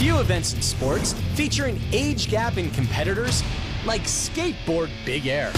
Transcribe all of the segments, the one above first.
Few events in sports feature an age gap in competitors like skateboard big air.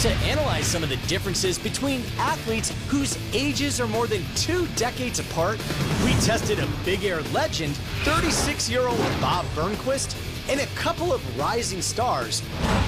To analyze some of the differences between athletes whose ages are more than two decades apart, we tested a big air legend, 36-year-old Bob Burnquist, and a couple of rising stars,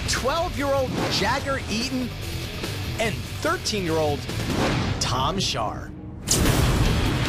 12-year-old Jagger Eaton and 13-year-old Tom Schaar.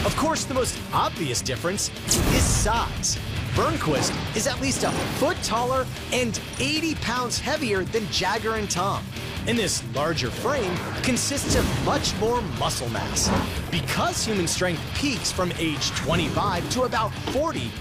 Of course, the most obvious difference is size. Burnquist is at least a foot taller and 80 pounds heavier than Jagger and Tom. And this larger frame consists of much more muscle mass. Because human strength peaks from age 25 to about 40,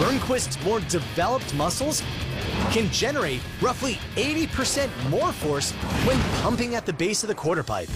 Burnquist's more developed muscles can generate roughly 80% more force when pumping at the base of the quarter pipe.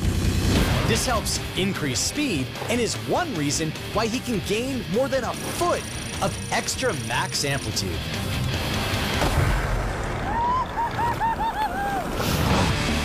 This helps increase speed and is one reason why he can gain more than a foot of extra max amplitude.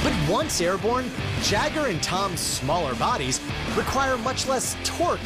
But once airborne, Jagger and Tom's smaller bodies require much less torque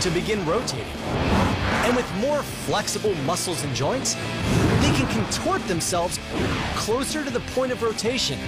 to begin rotating. And with more flexible muscles and joints, they can contort themselves closer to the point of rotation,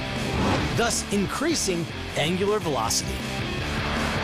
thus increasing angular velocity.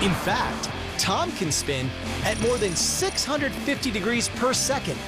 In fact, Tom can spin at more than 650 degrees per second,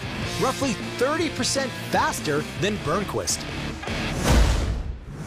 roughly 30% faster than Burnquist.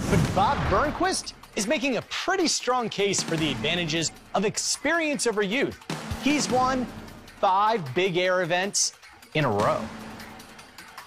But Bob Burnquist is making a pretty strong case for the advantages of experience over youth. He's won five big air events in a row.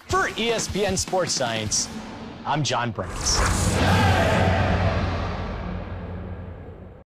For ESPN Sports Science, I'm John Brenkus.